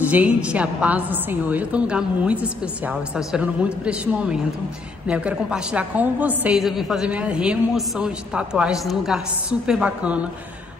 Gente, a paz do Senhor. Eu estou num lugar muito especial. Eu estava esperando muito por este momento. Né? Eu quero compartilhar com vocês. Eu vim fazer minha remoção de tatuagens num lugar super bacana,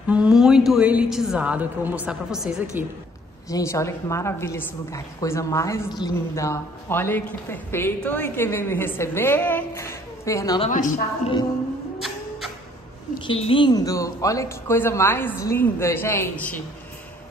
muito elitizado, que eu vou mostrar para vocês aqui. Gente, olha que maravilha esse lugar, que coisa mais linda. Olha que perfeito. E quem veio me receber? Fernanda Machado. Que lindo! Olha que coisa mais linda, gente.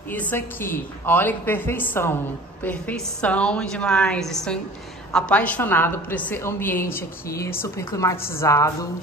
Isso aqui, olha que perfeição. Perfeição demais. Estou apaixonada por esse ambiente aqui, super climatizado,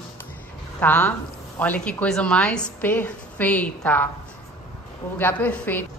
tá? Olha que coisa mais perfeita. O lugar perfeito.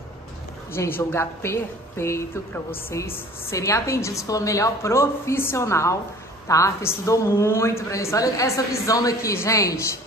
Gente, o lugar perfeito para vocês serem atendidos pelo melhor profissional, tá? Que estudou muito para isso. Olha essa visão daqui, gente.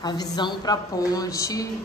A visão para ponte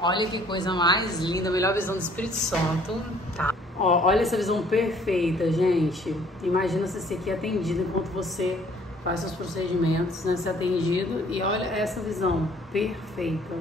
Olha que coisa mais linda, melhor visão do Espírito Santo, tá? Ó, olha essa visão perfeita, gente. Imagina você ser aqui atendido enquanto você faz seus procedimentos, né? Ser atendido e olha essa visão perfeita.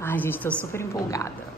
Ai, gente, tô super empolgada.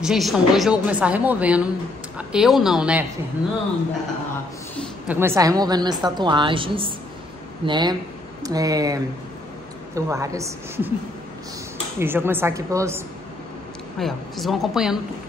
Gente, então hoje eu vou começar removendo. Eu não, né? Fernanda. Vai começar removendo minhas tatuagens, né? É, várias. e já começar aqui pelas. Aí, ó. Vocês vão acompanhando tudo.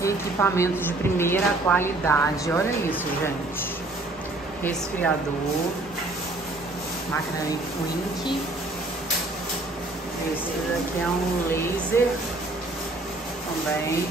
Equipamentos de primeira qualidade. Olha isso, gente. Resfriador. Máquina Wink esse daqui é um laser também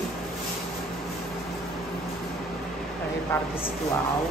para reparo textual.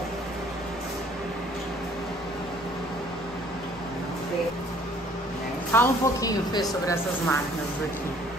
Fala um pouquinho, Fê, sobre essas máquinas aqui.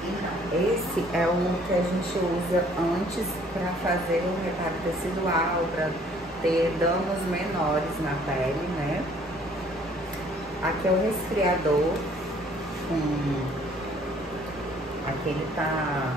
Esse é o que a gente usa antes para fazer o reparo tecidual, para ter danos menores na pele, né? Aqui é o resfriador, com aquele tá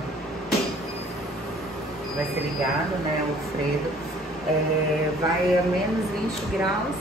vai ser ligado, né, o fredo, é, vai a menos 20 graus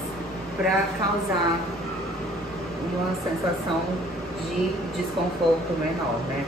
para causar uma sensação de desconforto menor, né?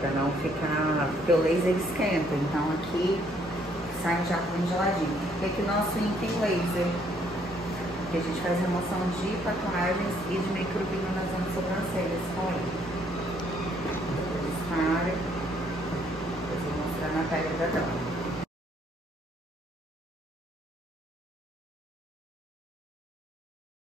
Para não ficar, porque o laser esquenta, então aqui sai já com geladinho. E aqui nosso tem laser, que a gente faz remoção de tatuagens e de microbinho nas zonas sobrancelhas com ele. Eu vou mostrar na pele da dama.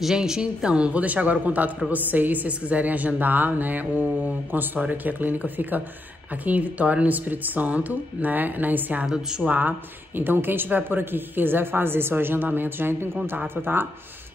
Gente, então, vou deixar agora o contato para vocês, se vocês quiserem agendar, né? O consultório aqui, a clínica fica aqui em Vitória, no Espírito Santo, né? Na Enseada do Chuá. Então, quem estiver por aqui que quiser fazer seu agendamento, já entra em contato, tá?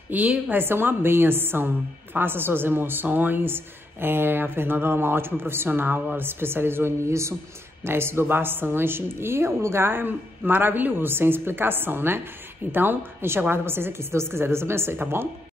E vai ser uma benção. Faça suas emoções. É, a Fernanda é uma ótima profissional, ela se especializou nisso, né? Estudou bastante. E o lugar é maravilhoso, sem explicação, né? Então, a gente aguarda vocês aqui, se Deus quiser. Deus abençoe, tá bom?